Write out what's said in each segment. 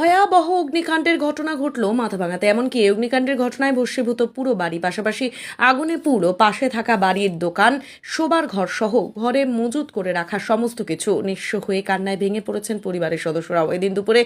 ভয়াবহ অগ্নিকাণ্ডের ঘটনা ঘটল মাথাভাঙাতে। এমনকি এই অগ্নিকাণ্ডের ঘটনায় ভস্মীভূত পুরো বাড়ি, পাশাপাশি আগুনে পুরো পাশে থাকা বাড়ির দোকান, শোবার ঘর সহ ঘরে মজুত করে রাখা সমস্ত কিছু নিঃস্ব হয়ে কান্নায় ভেঙে পড়েছেন পরিবারের সদস্যরাও। এদিন দুপুরে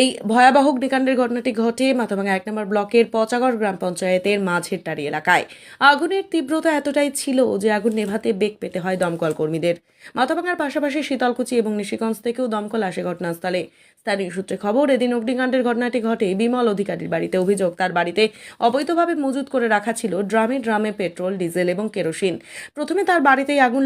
এই ভয়াবহ অগ্নিকাণ্ডের ঘটনাটি ঘটে মাথাভাঙা এক নম্বর ব্লকের পচাগড় গ্রাম পঞ্চায়েতের মাঝের টারি এলাকায়। আগুনের তীব্রতা এতটাই ছিল যে আগুন নেভাতে বেগ পেতে হয় দমকল কর্মীদের। মাথাভাঙার পাশাপাশি শীতলকুচি এবং নিশিগঞ্জ থেকেও দমকল আসে ঘটনাস্থলে। স্থানীয় সূত্রে খবর, এদিন অগ্নিকাণ্ডের ঘটনাটি ঘটে বিমল অধিকারীর বাড়িতে অভিযোগ। তার বাড়িতে অবৈধভাবে মজুত করে রাখা ছিল ড্রামে ড্রামে পেট্রোল, ডিজেল এবং কেরোসিন। প্রথমে তার বাড়িতেই আগুন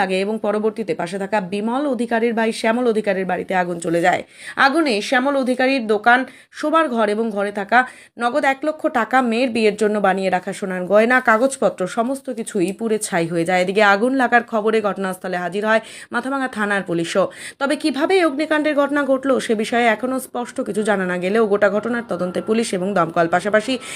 লাগে এবং পরবর্তীতে পাশে থাকা বিমল অধিকারীর ভাই শ্যামল অধিকারীর বাড়িতে আগুন চলে যায়। আগুনে শ্যামল অধিকারীর দোকান, শোবার ঘর এবং ঘরে থাকা নগদ এক লক্ষ টাকা মেয়ের বিয়ের জন্য বানিয়ে রাখা সোনার গয়না, কাগজপত্র, সমস্ত কিছুই পুড়ে ছাই হয়ে যায়। এদিকে আগুন লাগার খবরে ঘটনাস্থলে হাজির হয় মাথাভাঙা থানার পুলিশও। তবে কীভাবে অগ্নিকাণ্ডের ঘটনা ঘটলো সে বিষয়ে এখনও স্পষ্ট কিছু জানা না গেলেও গোটা ঘটনার তদন্তে পুলিশ এবং দমকল পাশাপাশি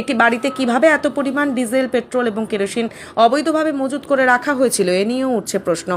একটি বাড়িতে কীভাবে এত পরিমাণ ডিজেল পেট্রোল এবং কেরোসিন অবৈধভাবে মজুত করে রাখা হয়েছিল এ নিয়েও উঠছে প্রশ্ন।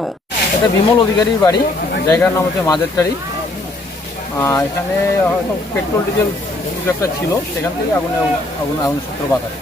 এটা বিমল অধিকারীর বাড়ি জায়গার নাম হচ্ছে মাঝেরটারি। আহ, এখানে পেট্রোল ডিজেল একটা ছিল সেখান থেকে আগুনে আগুন আগুন সূত্রপাত হয়।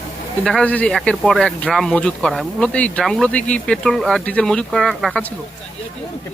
দেখা যাচ্ছে যে একের পর এক ড্রাম মজুত করা। মূলত এই ড্রামগুলোতে কি পেট্রোল আর ডিজেল মজুত করা রাখা ছিল?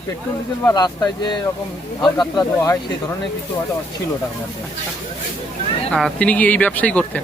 পেট্রোল ডিজেল বা রাস্তায় যে রকম হালকাতরা দেওয়া হয় সেই ধরনের কিছু হয়তো ছিল ওটার মধ্যে। তিনি কি এই ব্যবসায়ী করতেন?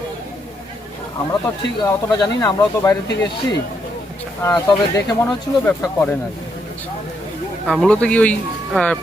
আমরা তো ঠিক অতটা জানি না আমরাও তো বাইরে থেকে এসেছি। তবে দেখে মনে হচ্ছিল ব্যবসা করেন আর কি। মূলত কি ওই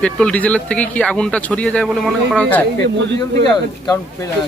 পেট্রোল ডিজেলের থেকে কি আগুনটা ছড়িয়ে যায় বলে মনে করা হচ্ছে? কারণ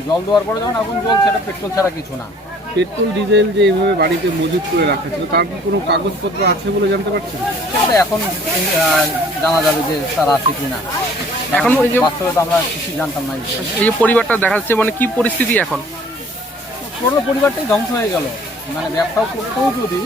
জল দেওয়ার পরে যখন আগুন জল সেটা পেট্রোল ছাড়া কিছু না। পেট্রোল ডিজেল যে এইভাবে বাড়িতে মজুত করে রাখা ছিল তার কি কোনো কাগজপত্র আছে বলে জানতে পারছেন? সেটা এখন জানা যাবে যে তার আছে কি না এখন ওই যে- বাস্তবে তো আমরা কিছু জানতাম না এই যে পরিবারটা দেখা যাচ্ছে মানে কি পরিস্থিতি এখন? পুরো পরিবারটাই ধ্বংস হয়ে গেল। মানে ব্যবসাও করতেও যদি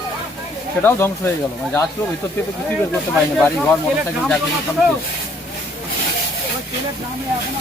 সেটাও ধ্বংস হয়ে গেল। মানে যা ছিল ভিতর থেকে তো কিছুই বের করতে পারিনি। বাড়ি ঘর মোটর সাইকেল যা কিছু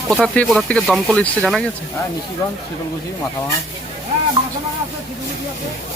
কোথা থেকে কোথা থেকে দমকল এসছে জানা গেছে? হ্যাঁ নিশিগঞ্জ শীতলকুচি মাথা ভাঙা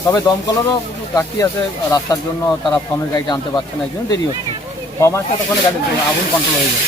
তবে দমকলেরও কিছু ঘাটতি আছে রাস্তার জন্য তারা ফর্মের গাড়িটা আনতে পারছে না এই জন্য দেরি হচ্ছে। ফর্ম আসলে তখন গাড়ি আগুন কন্ট্রোল হয়ে যাবে।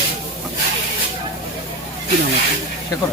শেখর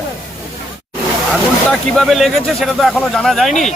আগুনটা কীভাবে লেগেছে সেটা তো এখনও জানা যায়নি।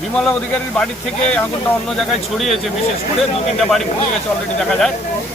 বিমলা অধিকারীর বাড়ির থেকে আগুনটা অন্য জায়গায় ছড়িয়েছে বিশেষ করে দু তিনটা বাড়ি পুড়ে গেছে অলরেডি দেখা যায়।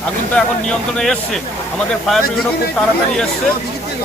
আগুনটা এখন নিয়ন্ত্রণে এসছে। আমাদের ফায়ার ব্রিগেডও খুব তাড়াতাড়ি এসছে।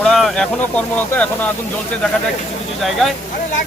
ওরা এখনও কর্মরত এখনও আগুন জ্বলছে দেখা যায় কিছু কিছু জায়গায়।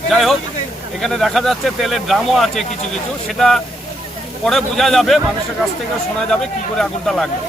যাই হোক এখানে দেখা যাচ্ছে তেলের ড্রামও আছে কিছু কিছু। সেটা পরে বোঝা যাবে, মানুষের কাছ থেকে শোনা যাবে কি করে আগুনটা লাগবে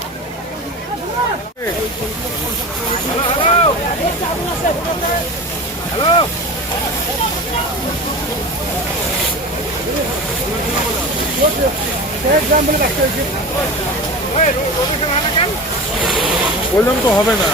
বললাম তো হবে না।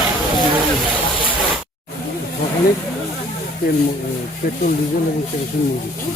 তেল ম- পেট্রোল ডিজেল এবং কেরোসিন মজুত ছিল।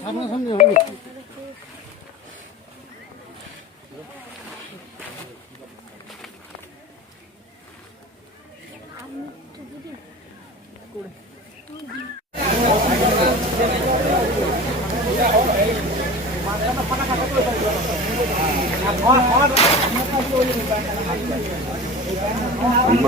সামনাসামনি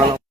হবে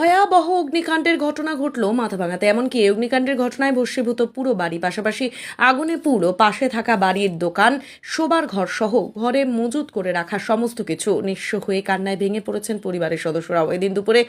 ভয়াবহ অগ্নিকাণ্ডের ঘটনা ঘটল মাথাভাঙাতে। এমনকি এই অগ্নিকাণ্ডের ঘটনায় ভস্মীভূত পুরো বাড়ি, পাশাপাশি আগুনে পুরো পাশে থাকা বাড়ির দোকান, শোবার ঘর সহ ঘরে মজুত করে রাখা সমস্ত কিছু নিঃস্ব হয়ে কান্নায় ভেঙে পড়েছেন পরিবারের সদস্যরাও। এদিন দুপুরে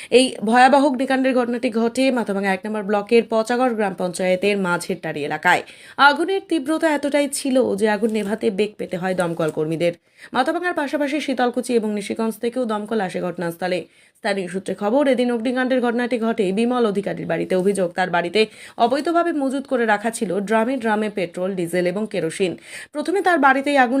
এই ভয়াবহ অগ্নিকাণ্ডের ঘটনাটি ঘটে মাথাভাঙা এক নম্বর ব্লকের পচাগড় গ্রাম পঞ্চায়েতের মাঝের টারি এলাকায়। আগুনের তীব্রতা এতটাই ছিল যে আগুন নেভাতে বেগ পেতে হয় দমকল কর্মীদের। মাথাভাঙার পাশাপাশি শীতলকুচি এবং নিশিগঞ্জ থেকেও দমকল আসে ঘটনাস্থলে। স্থানীয় সূত্রে খবর, এদিন অগ্নিকাণ্ডের ঘটনাটি ঘটে বিমল অধিকারীর বাড়িতে। অভিযোগ, তার বাড়িতে অবৈধভাবে মজুত করে রাখা ছিল ড্রামে ড্রামে পেট্রোল, ডিজেল এবং কেরোসিন। প্রথমে তার বাড়িতেই আগুন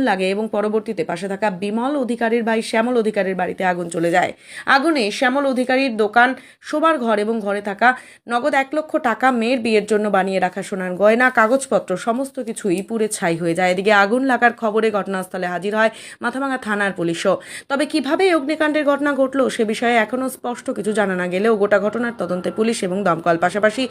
লাগে এবং পরবর্তীতে পাশে থাকা বিমল অধিকারীর ভাই শ্যামল অধিকারীর বাড়িতে আগুন চলে যায়। আগুনে শ্যামল অধিকারীর দোকান, শোবার ঘর এবং ঘরে থাকা নগদ এক লক্ষ টাকা মেয়ের বিয়ের জন্য বানিয়ে রাখা সোনার গয়না, কাগজপত্র, সমস্ত কিছুই পুড়ে ছাই হয়ে যায়। এদিকে আগুন লাগার খবরে ঘটনাস্থলে হাজির হয় মাথাভাঙা থানার পুলিশও। তবে কীভাবে অগ্নিকাণ্ডের ঘটনা ঘটলো সে বিষয়ে এখনও স্পষ্ট কিছু জানা না গেলেও গোটা ঘটনার তদন্তে পুলিশ এবং দমকল, পাশাপাশি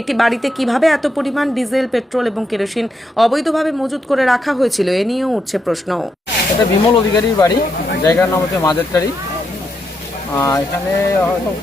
একটি বাড়িতে কীভাবে এত পরিমাণ ডিজেল, পেট্রোল এবং কেরোসিন অবৈধভাবে মজুত করে রাখা হয়েছিল, এ নিয়েও উঠছে প্রশ্ন। এটা বিমল অধিকারীর বাড়ি, জায়গার নাম হচ্ছে মাঝেরটারি। এখানে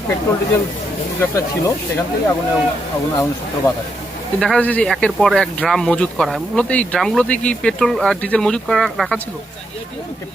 পেট্রোল, ডিজেল কিছু একটা ছিল, সেখান থেকে আগুনে আগুন আগুন সূত্রপাত আছে দেখা যাচ্ছে যে একের পর এক ড্রাম মজুত করা। মূলত এই ড্রামগুলোতে কি পেট্রোল আর ডিজেল মজুত করা রাখা ছিল?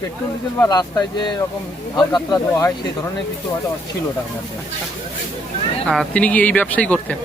পেট্রোল ডিজেল বা রাস্তায় যে এরকম হালকাতরা দেওয়া হয় সেই ধরনের কিছু হয়তো ছিল ওটার মধ্যে। তিনি কি এই ব্যবসায়ী করতেন?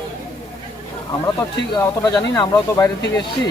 আমরা তো ঠিক অতটা জানি না আমরাও তো বাইরে থেকে এসেছি।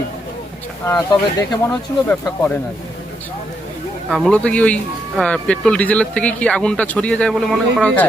তবে দেখে মনে হচ্ছিল ব্যবসা করেন আর কি। মূলত কি ওই পেট্রোল ডিজেলের থেকে কি আগুনটা ছড়িয়ে যায় বলে মনে করা হচ্ছে?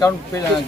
কারণ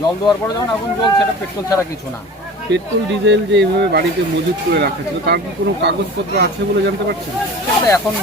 জল দেওয়ার পরে যখন আগুন জল সেটা পেট্রোল ছাড়া কিছু না। পেট্রোল ডিজেল যে এইভাবে বাড়িতে মজুত করে রাখা ছিল তার কি কোনো কাগজপত্র আছে বলে জানতে পারছেন? সেটা এখন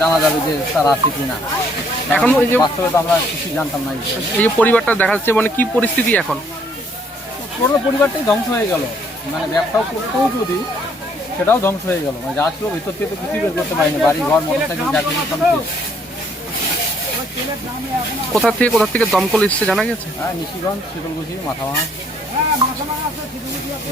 জানা যাবে যে তার আছে কি না। এখন ওই যে- বাস্তবে তো আমরা কিছু জানতাম না এই যে পরিবারটা দেখা যাচ্ছে মানে কি পরিস্থিতি এখন? পুরো পরিবারটাই ধ্বংস হয়ে গেল। মানে ব্যবসাও করতেও যদি সেটাও ধ্বংস হয়ে গেল। মানে যা ছিল ভিতর থেকে তো কিছুই বের করতে পারিনি। বাড়ি ঘর মোটর সাইকেল যা কিছু সব কোথা থেকে কোথা থেকে দমকল এসছে জানা গেছে? হ্যাঁ নিশিগঞ্জ শীতলকুচি মাথাভাঙা।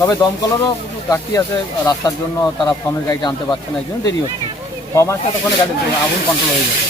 তবে দমকলেরও ঘাটতি আছে রাস্তার জন্য, তারা ফর্মের গাড়িটা আনতে পারছে না, এই জন্য দেরি হচ্ছে। ফর্ম আসলে তখন গাড়ি আগুন কন্ট্রোল হয়ে যাবে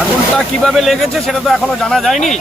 আগুনটা কীভাবে লেগেছে সেটা তো এখনও জানা যায়নি।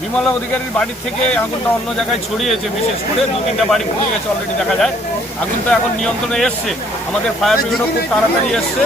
বিমলা অধিকারীর বাড়ির থেকে আগুনটা অন্য জায়গায় ছড়িয়েছে, বিশেষ করে দু তিনটা বাড়ি পুড়ে গেছে অলরেডি দেখা যায়। আগুন তো এখন নিয়ন্ত্রণে এসছে। আমাদের ফায়ার ব্রিগেডও খুব তাড়াতাড়ি এসছে।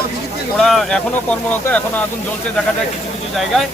ওরা এখনও কর্মরত, এখনও আগুন জ্বলছে, দেখা যায় কিছু কিছু জায়গায়।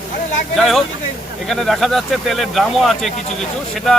যাই হোক এখানে দেখা যাচ্ছে তেলের ড্রামও আছে কিছু কিছু। সেটা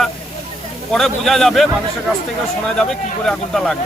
পরে বোঝা যাবে, মানুষের কাছ থেকে শোনা যাবে কি করে আগুনটা লাগে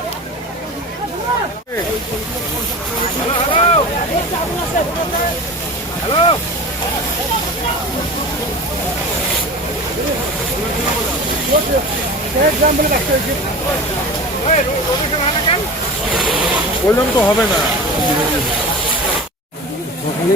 সকালে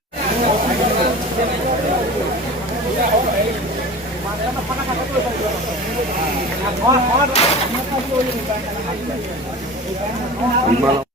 ভয়াবহ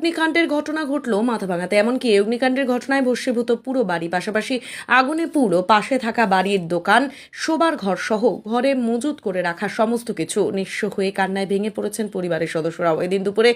অগ্নিকাণ্ডের ঘটনা ঘটল মাথাভাঙাতে। এমনকি অগ্নিকাণ্ডের ঘটনায় ভস্মীভূত পুরো বাড়ি, পাশাপাশি আগুনে পুরো পাশে থাকা বাড়ির দোকান, শোবার ঘর সহ ঘরে মজুত করে রাখা সমস্ত কিছু নিঃস্ব হয়ে কান্নায় ভেঙে পড়েছেন পরিবারের সদস্যরাও। এদিন দুপুরে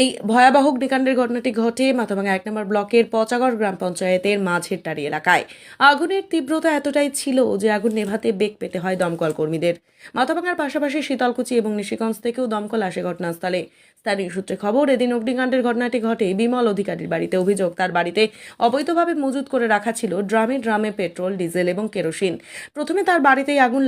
এই ভয়াবহ অগ্নিকাণ্ডের ঘটনাটি ঘটে মাথাভাঙা এক নম্বর ব্লকের পচাগড় গ্রাম পঞ্চায়েতের মাঝের টারি এলাকায়। আগুনের তীব্রতা এতটাই ছিল যে আগুন নেভাতে বেগ পেতে হয় দমকল কর্মীদের। মাথাভাঙার পাশাপাশি শীতলকুচি এবং নিশিগঞ্জ থেকেও দমকল আসে ঘটনাস্থলে। স্থানীয় সূত্রে খবর, এদিন অগ্নিকাণ্ডের ঘটনাটি ঘটে বিমল অধিকারীর বাড়িতে। অভিযোগ, তার বাড়িতে অবৈধভাবে মজুত করে রাখা ছিল ড্রামে ড্রামে পেট্রোল, ডিজেল এবং কেরোসিন। প্রথমে তার বাড়িতেই আগুন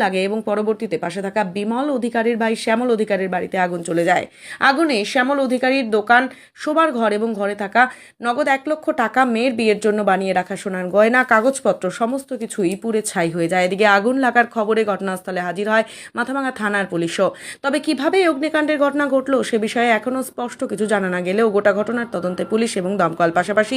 লাগে এবং পরবর্তীতে পাশে থাকা বিমল অধিকারীর ভাই শ্যামল অধিকারীর বাড়িতে আগুন চলে যায়। আগুনে শ্যামল অধিকারীর দোকান, শোবার ঘর এবং ঘরে থাকা নগদ এক লক্ষ টাকা মেয়ের বিয়ের জন্য বানিয়ে রাখা সোনার গয়না, কাগজপত্র, সমস্ত কিছুই পুড়ে ছাই হয়ে যায়। এদিকে আগুন লাগার খবরে ঘটনাস্থলে হাজির হয় মাথাভাঙা থানার পুলিশও। তবে কীভাবে অগ্নিকাণ্ডের ঘটনা ঘটলো সে বিষয়ে এখনও স্পষ্ট কিছু জানা না গেলেও গোটা ঘটনার তদন্তে পুলিশ এবং দমকল। পাশাপাশি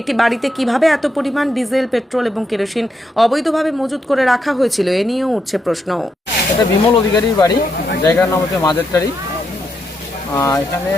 একটি বাড়িতে কীভাবে এত পরিমাণ ডিজেল, পেট্রোল এবং কেরোসিন অবৈধভাবে মজুত করে রাখা হয়েছিল, এ নিয়েও উঠছে প্রশ্ন। এটা বিমল অধিকারীর বাড়ি, জায়গার নাম হচ্ছে মাঝেরটারি। এখানে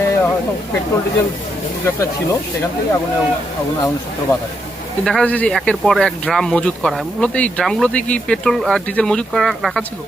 পেট্রোল, ডিজেল কিছু একটা ছিল, সেখান থেকে আগুনে আগুন আগুন সূত্রপাত আছে দেখা যাচ্ছে যে একের পর এক ড্রাম মজুত করা। মূলত এই ড্রামগুলোতে কি পেট্রোল আর ডিজেল মজুত করা রাখা ছিল?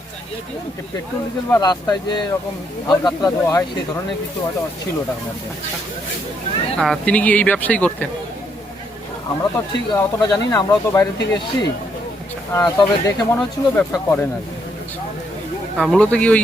পেট্রোল ডিজেল বা রাস্তায় যে এরকম হালকাতরা দেওয়া হয় সেই ধরনের কিছু হয়তো ছিল ওটার মধ্যে। আহ, তিনি কি এই ব্যবসায়ী করতেন? আমরা তো ঠিক অতটা জানি না আমরাও তো বাইরে থেকে এসেছি। তবে দেখে মনে হচ্ছিল ব্যবসা করেন আর মূলত কি ওই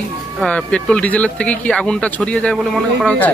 পেট্রোল ডিজেলের থেকে কি আগুনটা ছড়িয়ে যায় বলে মনে করা হচ্ছে?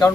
কারণ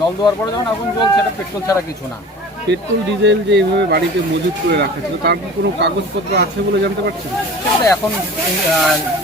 জল দেওয়ার পরে যখন আগুন জ্বলছে সেটা পেট্রোল ছাড়া কিছু না। পেট্রোল ডিজেল যে এইভাবে বাড়িতে মজুত করে রাখা ছিল তার কি কোনো কাগজপত্র আছে বলে জানতে পারছেন? সেটা এখন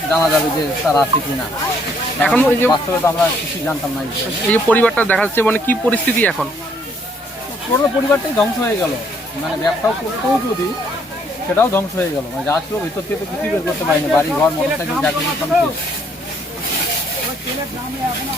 জানা যাবে যে তার আছে কি না। এখন ওই যে- বাস্তবে তো আমরা কিছু জানতাম না এই যে পরিবারটা দেখা যাচ্ছে মানে কি পরিস্থিতি এখন? পুরো পরিবারটাই ধ্বংস হয়ে গেল। মানে ব্যবসাও করতেও যদি সেটাও ধ্বংস হয়ে গেল। মানে যা ছিল ভিতর থেকে তো কিছুই বের করতে পারিনি। বাড়ি ঘর মোটর সাইকেল যা কিছু।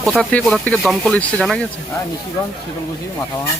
কোথা থেকে কোথা থেকে দমকল এসছে জানা গেছে? হ্যাঁ নিশিগঞ্জ শীতলকুচি মাথাভাঙা।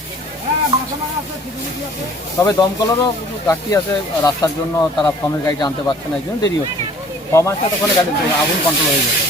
তবে দমকলেরও ঘাটতি আছে রাস্তার জন্য তারা ফর্মের গাড়িটা আনতে পারছে না এই জন্য দেরি হচ্ছে। ফর্ম আসলে তখন গাড়ি আগুন কন্ট্রোল হয়ে যাবে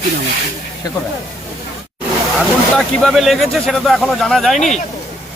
সে করে শেখর আগুনটা কীভাবে লেগেছে সেটা তো এখনও জানা যায়নি।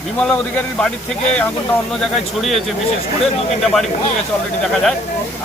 বিমলা অধিকারীর বাড়ির থেকে আগুনটা অন্য জায়গায় ছড়িয়েছে, বিশেষ করে দু তিনটা বাড়ি পুড়ে গেছে অলরেডি দেখা যায়।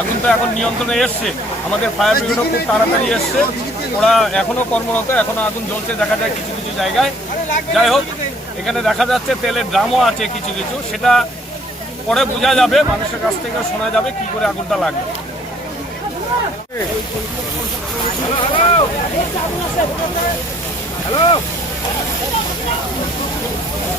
আগুন তো এখন নিয়ন্ত্রণে এসছে। আমাদের ফায়ার ব্রিগেডও খুব তাড়াতাড়ি এসছে। ওরা এখনও কর্মরত এখনও আগুন জ্বলছে, দেখা যায় কিছু কিছু জায়গায়। যাই হোক, এখানে দেখা যাচ্ছে তেলের ড্রামও আছে কিছু কিছু। সেটা পরে বোঝা যাবে, মানুষের কাছ থেকে শোনা যাবে কি করে আগুনটা লাগবে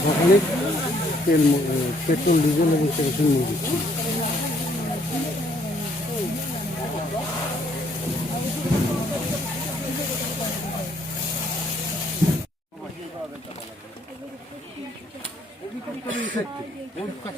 সকালে তেল ম- পেট্রোল ডিজেল এবং কেরোসিন ছিল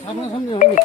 সামনাসামনি হবে।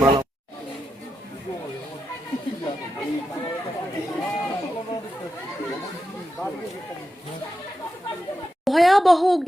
ভয়াবহ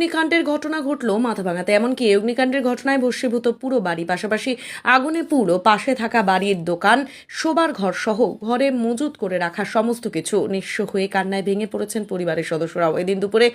অগ্নিকাণ্ডের ঘটনা ঘটল মাথাভাঙাতে। এমনকি অগ্নিকাণ্ডের ঘটনায় ভস্মীভূত পুরো বাড়ি, পাশাপাশি আগুনে পুরো পাশে থাকা বাড়ির দোকান, শোবার ঘর সহ ঘরে মজুত করে রাখা সমস্ত কিছু নিঃস্ব হয়ে কান্নায় ভেঙে পড়েছেন পরিবারের সদস্যরাও। এদিন দুপুরে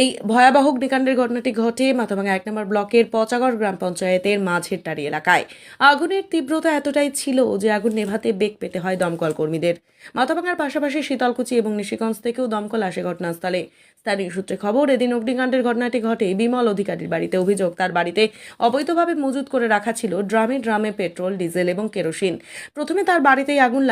এই ভয়াবহ অগ্নিকাণ্ডের ঘটনাটি ঘটে মাথাভাঙা এক নম্বর ব্লকের পচাগড় গ্রাম পঞ্চায়েতের মাঝের টারি এলাকায়। আগুনের তীব্রতা এতটাই ছিল যে আগুন নেভাতে বেগ পেতে হয় দমকল কর্মীদের। মাথাভাঙার পাশাপাশি শীতলকুচি এবং নিশিগঞ্জ থেকেও দমকল আসে ঘটনাস্থলে। স্থানীয় সূত্রে খবর, এদিন অগ্নিকাণ্ডের ঘটনাটি ঘটে বিমল অধিকারীর বাড়িতে অভিযোগ। তার বাড়িতে অবৈধভাবে মজুত করে রাখা ছিল ড্রামে ড্রামে পেট্রোল, ডিজেল এবং কেরোসিন। প্রথমে তার বাড়িতেই আগুন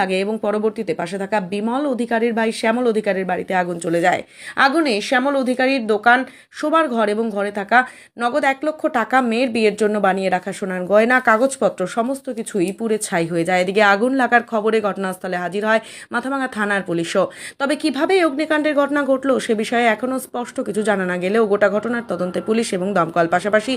লাগে এবং পরবর্তীতে পাশে থাকা বিমল অধিকারীর ভাই শ্যামল অধিকারীর বাড়িতে আগুন চলে যায়। আগুনে শ্যামল অধিকারীর দোকান, শোবার ঘর এবং ঘরে থাকা নগদ এক লক্ষ টাকা মেয়ের বিয়ের জন্য বানিয়ে রাখা সোনার গয়না, কাগজপত্র, সমস্ত কিছুই পুড়ে ছাই হয়ে যায়। এদিকে আগুন লাগার খবরে ঘটনাস্থলে হাজির হয় মাথাভাঙা থানার পুলিশও। তবে কীভাবে অগ্নিকাণ্ডের ঘটনা ঘটলো সে বিষয়ে এখনও স্পষ্ট কিছু জানা না গেলেও গোটা ঘটনার তদন্তে পুলিশ এবং দমকল পাশাপাশি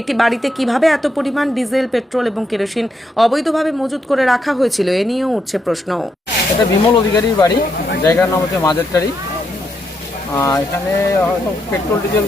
একটি বাড়িতে কীভাবে এত পরিমাণ ডিজেল, পেট্রোল এবং কেরোসিন অবৈধভাবে মজুত করে রাখা হয়েছিল এ নিয়েও উঠছে প্রশ্ন। এটা বিমল অধিকারীর বাড়ি, জায়গার নাম হচ্ছে মাঝেরটারি। এখানে পেট্রোল, ডিজেল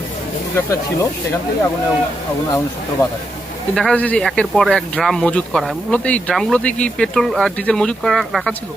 একটা ছিল, সেখান থেকে আগুনে আগুন আগুন সূত্রপাত আছে দেখা যাচ্ছে যে একের পর এক ড্রাম মজুত করা। হয় মূলত এই ড্রামগুলোতে কি পেট্রোল আর ডিজেল মজুত করা রাখা ছিল?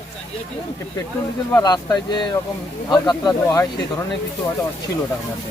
পেট্রোল ডিজেল বা রাস্তায় যে এরকম হালকাতরা দেওয়া হয় সেই ধরনের কিছু হয়তো ছিল ওটার মধ্যে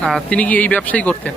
আহ, তিনি কি এই ব্যবসায়ী করতেন?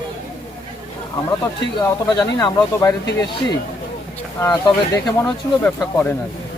আমরা তো ঠিক অতটা জানি না আমরাও তো বাইরে থেকে এসেছি। তবে দেখে মনে হচ্ছিল ব্যবসা করেন আর কি। আহ,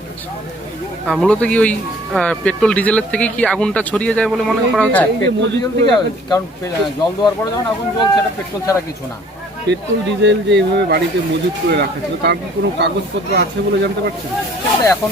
মূলত কি ওই পেট্রোল ডিজেলের থেকে কি আগুনটা ছড়িয়ে যায় বলে মনে করা হচ্ছে? হ্যাঁ পেট্রোল ডিজেল থেকে কারণ জল দেওয়ার পরে যখন আগুন জ্বলছে সেটা পেট্রোল ছাড়া কিছু না। পেট্রোল ডিজেল যে এইভাবে বাড়িতে মজুত করে রাখা ছিল তার কি কোনো কাগজপত্র আছে বলে জানতে পারছেন? সেটা এখন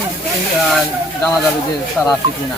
জানা যাবে যে তার আছে কি না।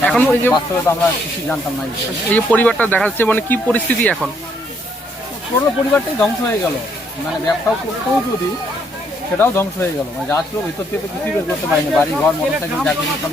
এখন ওই যে- বাস্তবে তো আমরা কিছু জানতাম না এই এই যে পরিবারটা দেখা যাচ্ছে মানে কি পরিস্থিতি এখন? পুরো পরিবারটাই ধ্বংস হয়ে গেল। মানে ব্যবসাও করতেও যদি সেটাও ধ্বংস হয়ে গেল। মানে যা ছিল ভিতর থেকে তো কিছুই বের করতে পারিনি বাড়ি ঘর মোটর সাইকেল যা কিছু সব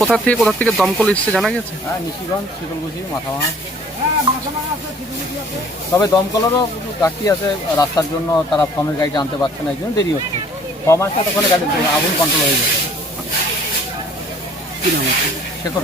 কোথা থেকে কোথা থেকে দমকল এসছে জানা গেছে? হ্যাঁ নিশিগঞ্জ শীতলকুচি মাথাভাঙা। তবে দমকলেরও ঘাটতি আছে রাস্তার জন্য তারা ফর্মের গাড়িটা আনতে পারছে না এই জন্য দেরি হচ্ছে। ফর্ম আসলে তখন গাড়ি আগুন কন্ট্রোল হয়ে যাবে শেখর।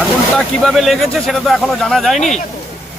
আগুনটা কীভাবে লেগেছে সেটা তো এখনও জানা যায়নি।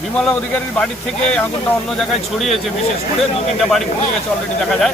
বিমলা অধিকারীর বাড়ির থেকে আগুনটা অন্য জায়গায় ছড়িয়েছে, বিশেষ করে দু তিনটা বাড়ি পুড়ে গেছে অলরেডি দেখা যায়।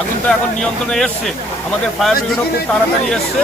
আগুনটা এখন নিয়ন্ত্রণে এসছে। আমাদের ফায়ার ব্রিগেডও খুব তাড়াতাড়ি এসছে।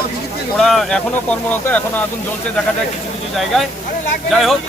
ওরা এখনও কর্মরত এখনও আগুন জ্বলছে দেখা যায় কিছু কিছু জায়গায়। যাই হোক,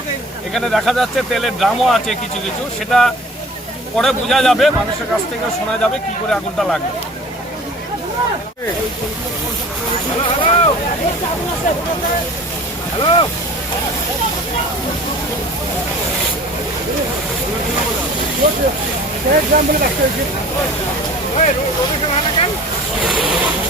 এখানে দেখা যাচ্ছে তেলের ড্রামও আছে কিছু কিছু। সেটা পরে বোঝা যাবে, মানুষের কাছ থেকে শোনা যাবে কি করে আগুনটা লাগে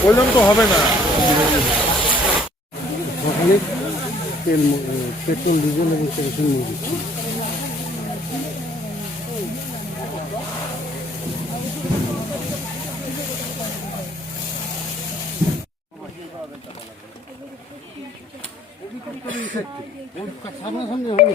বললাম তো হবে না সকালে তেল পেট্রোল ডিজেল এবং কেরোসিন মজুদ ছিল। সামনাসামনি হবে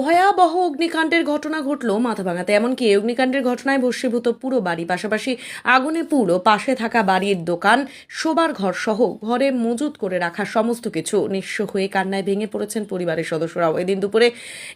ভয়াবহ অগ্নিকাণ্ডের ঘটনা ঘটল মাথাভাঙাতে। এমনকি এই অগ্নিকাণ্ডের ঘটনায় ভস্মীভূত পুরো বাড়ি, পাশাপাশি আগুনে পুরো পাশে থাকা বাড়ির দোকান, শোবার ঘর সহ ঘরে মজুত করে রাখা সমস্ত কিছু নিঃস্ব হয়ে কান্নায় ভেঙে পড়েছেন পরিবারের সদস্যরাও। এদিন দুপুরে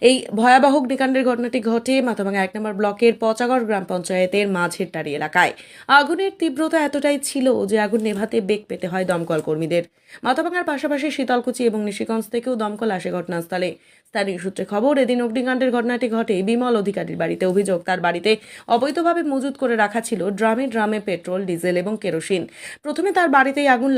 এই ভয়াবহ অগ্নিকাণ্ডের ঘটনাটি ঘটে মাথাভাঙা এক নম্বর ব্লকের পচাগড় গ্রাম পঞ্চায়েতের মাঝের টারি এলাকায়। আগুনের তীব্রতা এতটাই ছিল যে আগুন নেভাতে বেগ পেতে হয় দমকল কর্মীদের। মাথাভাঙার পাশাপাশি শীতলকুচি এবং নিশিগঞ্জ থেকেও দমকল আসে ঘটনাস্থলে। স্থানীয় সূত্রে খবর, এদিন অগ্নিকাণ্ডের ঘটনাটি ঘটে বিমল অধিকারীর বাড়িতে। অভিযোগ, তার বাড়িতে অবৈধভাবে মজুত করে রাখা ছিল ড্রামে ড্রামে পেট্রোল, ডিজেল এবং কেরোসিন। প্রথমে তার বাড়িতেই আগুন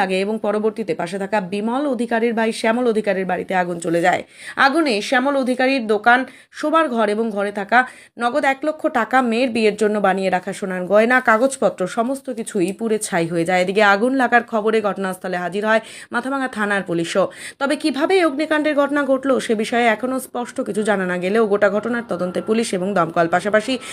লাগে এবং পরবর্তীতে পাশে থাকা বিমল অধিকারীর ভাই শ্যামল অধিকারীর বাড়িতে আগুন চলে যায়। আগুনে শ্যামল অধিকারীর দোকান, শোবার ঘর এবং ঘরে থাকা নগদ এক লক্ষ টাকা মেয়ের বিয়ের জন্য বানিয়ে রাখা সোনার গয়না, কাগজপত্র, সমস্ত কিছুই পুড়ে ছাই হয়ে যায়। এদিকে আগুন লাগার খবরে ঘটনাস্থলে হাজির হয় মাথাভাঙা থানার পুলিশও। তবে কীভাবে অগ্নিকাণ্ডের ঘটনা ঘটলো সে বিষয়ে এখনও স্পষ্ট কিছু জানা না গেলেও গোটা ঘটনার তদন্তে পুলিশ এবং দমকল পাশাপাশি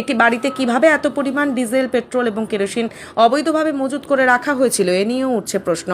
একটি বাড়িতে কীভাবে এত পরিমাণ ডিজেল, পেট্রোল এবং কেরোসিন অবৈধভাবে মজুত করে রাখা হয়েছিল এ নিয়েও উঠছে প্রশ্ন।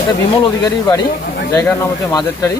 এটা বিমল অধিকারীর বাড়ি, জায়গার নাম হচ্ছে মাঝেরটারি।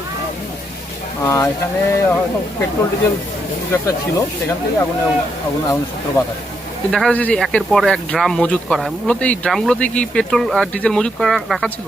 এখানে পেট্রোল, ডিজেল কিছু একটা ছিল, সেখান থেকে আগুনে আগুন আগুন সূত্রপাত হয়। দেখা যাচ্ছে যে একের পর এক ড্রাম মজুত করা। হয় মূলত এই ড্রামগুলোতে কি পেট্রোল আর ডিজেল মজুত করা রাখা ছিল?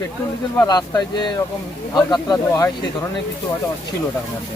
পেট্রোল ডিজেল বা রাস্তায় যে এরকম হালকাতরা দেওয়া হয় সেই ধরনের কিছু হয়তো ছিল ওটার মধ্যে।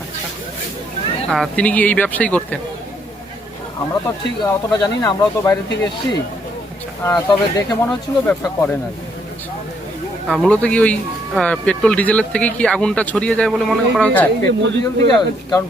তিনি কি এই ব্যবসায়ী করতেন? আমরা তো ঠিক অতটা জানি না আমরাও তো বাইরে থেকে এসেছি। তবে দেখে মনে হচ্ছিল ব্যবসা করেন আর কি। মূলত কি ওই পেট্রোল ডিজেলের থেকে কি আগুনটা ছড়িয়ে যায় বলে মনে করা হচ্ছে? হ্যাঁ কারণ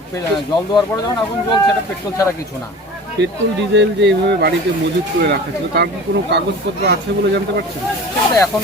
জল দেওয়ার পরে যখন আগুন জ্বলছে সেটা পেট্রোল ছাড়া কিছু না। পেট্রোল ডিজেল যে এইভাবে বাড়িতে মজুদ করে রাখা ছিল তার কি কোনো কাগজপত্র আছে বলে জানতে পারছেন? সেটা এখন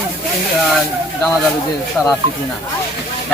জানা যাবে যে তার আছে কি না।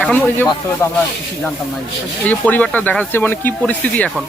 এখন ওই যে- বাস্তবে তো আমরা কিছু জানতাম না এই যে পরিবারটা দেখা যাচ্ছে মানে কি পরিস্থিতি এখন?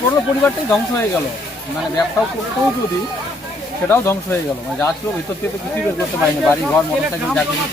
পুরো পরিবারটাই ধ্বংস হয়ে গেল। মানে ব্যবসাও করতেও যদি সেটাও ধ্বংস হয়ে গেল। মানে যা ছিল ভিতর থেকে তো কিছুই বের করতে পারিনি। বাড়ি ঘর মোটর সাইকেল যা কিছু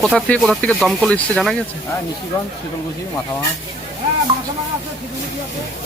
কোথা থেকে কোথা থেকে দমকল এসছে জানা গেছে? হ্যাঁ নিশিগঞ্জ শীতলকুচি মাথাভাঙা।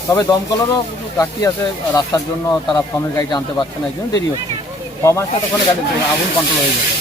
তবে দমকলেরও ঘাটতি আছে রাস্তার জন্য, তারা ফর্মের গাড়িটা আনতে পারছে না, এই জন্য দেরি হচ্ছে। ফর্ম আসলে তখন গাড়ি আগুন কন্ট্রোল হয়ে যাবে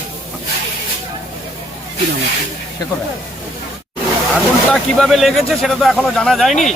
আগুনটা কীভাবে লেগেছে সেটা তো এখনও জানা যায়নি।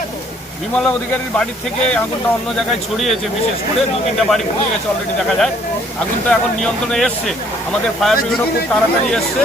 বিমলা অধিকারীর বাড়ির থেকে আগুনটা অন্য জায়গায় ছড়িয়েছে, বিশেষ করে দু তিনটা বাড়ি পুড়ে গেছে অলরেডি দেখা যায়। আগুনটা এখন নিয়ন্ত্রণে এসছে। আমাদের ফায়ার ব্রিগেডও খুব তাড়াতাড়ি এসছে।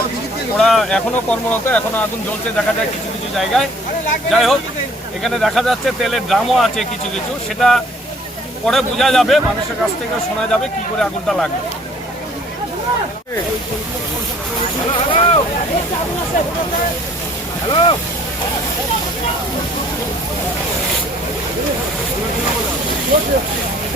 ওরা এখনও কর্মরত, এখনও আগুন জ্বলছে, দেখা যায় কিছু কিছু জায়গায়। যাই হোক এখানে দেখা যাচ্ছে তেলের ড্রামও আছে কিছু কিছু। সেটা পরে বোঝা যাবে, মানুষের কাছ থেকে শোনা যাবে কি করে আগুনটা লাগে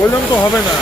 বললাম তো হবে না।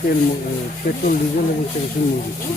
তেল ম- এ, পেট্রোল ডিজেল এবং কেরোসিন মজুদ ছিল।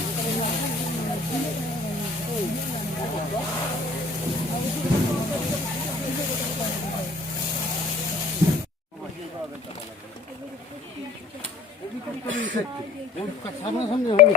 সামনাসামনি হবে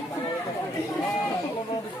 あっそうなんです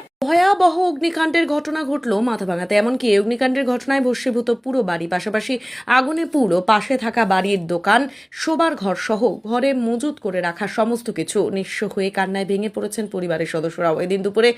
か。ভয়াবহ অগ্নিকাণ্ডের ঘটনা ঘটল মাথাভাঙাতে। এমনকি অগ্নিকাণ্ডের ঘটনায় ভস্মীভূত পুরো বাড়ি, পাশাপাশি আগুনে পুরো পাশে থাকা বাড়ির দোকান, শোবার ঘর সহ ঘরে মজুত করে রাখা সমস্ত কিছু নিঃস্ব হয়ে কান্নায় ভেঙে পড়েছেন পরিবারের সদস্যরাও। এদিন দুপুরে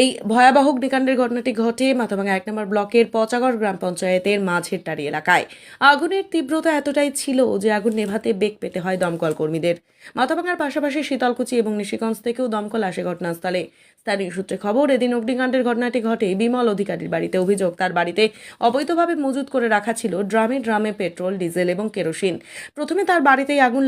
এই ভয়াবহ অগ্নিকাণ্ডের ঘটনাটি ঘটে মাথাভাঙা এক নম্বর ব্লকের পচাগড় গ্রাম পঞ্চায়েতের মাঝের টারি এলাকায়। আগুনের তীব্রতা এতটাই ছিল যে আগুন নেভাতে বেগ পেতে হয় দমকল কর্মীদের। মাথাভাঙার পাশাপাশি শীতলকুচি এবং নিশিগঞ্জ থেকেও দমকল আসে ঘটনাস্থলে। স্থানীয় সূত্রে খবর, এদিন অগ্নিকাণ্ডের ঘটনাটি ঘটে বিমল অধিকারীর বাড়িতে অভিযোগ। তার বাড়িতে অবৈধভাবে মজুত করে রাখা ছিল ড্রামে ড্রামে পেট্রোল, ডিজেল এবং কেরোসিন। প্রথমে তার বাড়িতেই আগুন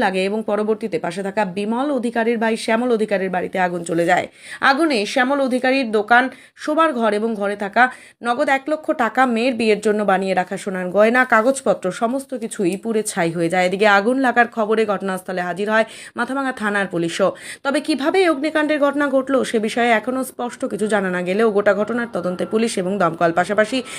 লাগে এবং পরবর্তীতে পাশে থাকা বিমল অধিকারীর ভাই শ্যামল অধিকারীর বাড়িতে আগুন চলে যায়। আগুনে শ্যামল অধিকারীর দোকান, শোবার ঘর এবং ঘরে থাকা নগদ এক লক্ষ টাকা মেয়ের বিয়ের জন্য বানিয়ে রাখা সোনার গয়না, কাগজপত্র, সমস্ত কিছুই পুড়ে ছাই হয়ে যায়। এদিকে আগুন লাগার খবরে ঘটনাস্থলে হাজির হয় মাথাভাঙা থানার পুলিশও। তবে কীভাবে অগ্নিকাণ্ডের ঘটনা ঘটলো সে বিষয়ে এখনও স্পষ্ট কিছু জানা না গেলেও গোটা ঘটনার তদন্তে পুলিশ এবং দমকল পাশাপাশি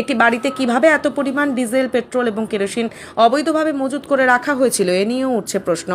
একটি বাড়িতে কীভাবে এত পরিমাণ ডিজেল, পেট্রোল এবং কেরোসিন অবৈধভাবে মজুত করে রাখা হয়েছিল এ নিয়েও উঠছে প্রশ্ন।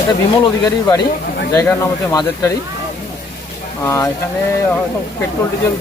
এটা বিমল অধিকারীর বাড়ি, জায়গার নাম হচ্ছে মাঝেরটারি। এখানে পেট্রোল, ডিজেল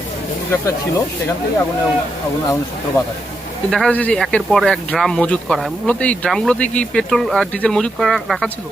একটা ছিল, সেখান থেকে আগুনে, আগুন, আগুনের সূত্রপাত আছে দেখা যাচ্ছে যে একের পর এক ড্রাম মজুত করা। মূলত এই ড্রামগুলোতে কি পেট্রোল আর ডিজেল মজুত করা রাখা ছিল?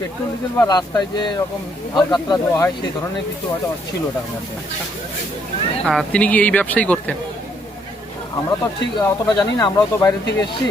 পেট্রোল ডিজেল বা রাস্তায় যে রকম হালকাতরা দেওয়া হয় সেই ধরনের কিছু হয়তো ছিল ওটার মধ্যে। আহ, তিনি কি এই ব্যবসায়ী করতেন? আমরা তো ঠিক অতটা জানি না আমরাও তো বাইরে থেকে এসেছি।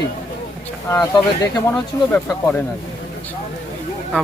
তবে দেখে মনে হচ্ছিল ব্যবসা করেন আর কি।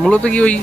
মূলত কি ওই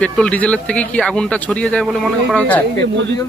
পেট্রোল ডিজেলের থেকে কি আগুনটা ছড়িয়ে যায় বলে মনে করা হচ্ছে? হ্যাঁ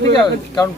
থেকে কারণ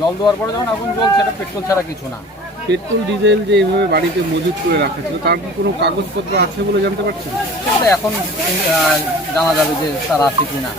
জল দেওয়ার পরে যখন আগুন জ্বলছে সেটা পেট্রোল ছাড়া কিছু না। পেট্রোল ডিজেল যে এইভাবে বাড়িতে মজুদ করে রাখা ছিল তার কি কোনো কাগজপত্র আছে বলে জানতে পারছেন? সেটা এখন জানা যাবে যে তার আছে কি না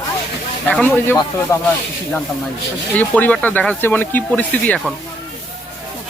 এখন ওই যে- বাস্তবে তো আমরা কিছু জানতাম না এই যে পরিবারটা দেখা যাচ্ছে মানে কি পরিস্থিতি এখন?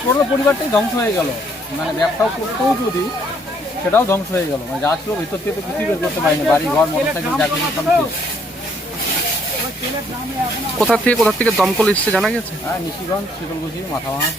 পুরো পরিবারটাই ধ্বংস হয়ে গেল। মানে ব্যবসাও করতেও যদি সেটাও ধ্বংস হয়ে গেল। মানে যা ছিল ভিতর থেকে তো কিছুই বের করতে পারিনি। বাড়ি ঘর মোটরসাইকেল যা কিছু কোথা থেকে কোথা থেকে দমকল এসছে জানা গেছে? হ্যাঁ নিশিগঞ্জ শীতলকুচি মাথাভাঙা।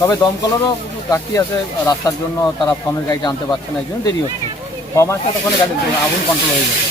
তবে দমকলেরও ঘাটতি আছে, রাস্তার জন্য তারা ফর্মের গাড়িটা আনতে পারছে না, এই জন্য দেরি হচ্ছে। ফর্ম আসলে তখন গাড়ি আগুন কন্ট্রোল হয়ে যাবে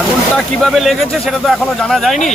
আগুনটা কীভাবে লেগেছে সেটা তো এখনও জানা যায়নি।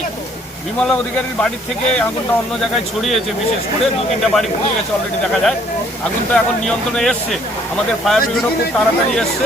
বিমলা অধিকারীর বাড়ির থেকে আগুনটা অন্য জায়গায় ছড়িয়েছে, বিশেষ করে দু তিনটা বাড়ি পুড়ে গেছে অলরেডি দেখা যায়। আগুনটা এখন নিয়ন্ত্রণে এসছে। আমাদের ফায়ার ব্রিগেডও খুব তাড়াতাড়ি এসছে।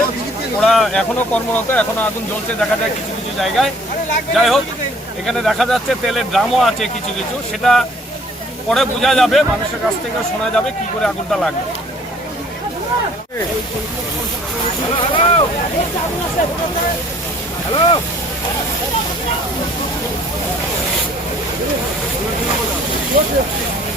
ওরা এখনও কর্মরত, এখনও আগুন জ্বলছে দেখা যায় কিছু কিছু জায়গায়। যাই হোক এখানে দেখা যাচ্ছে তেলের ড্রামও আছে কিছু কিছু। সেটা পরে বোঝা যাবে, মানুষের কাছ থেকে শোনা যাবে কি করে আগুনটা লাগে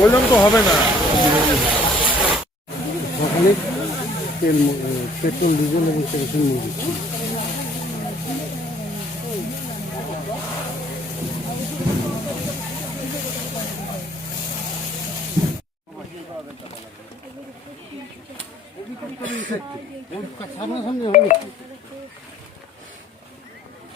বললাম তো হবে না। তেল ম- এ, পেট্রোল ডিজেল এবং কেরোসিন মজুদ ছিল।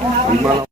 Vamos lá.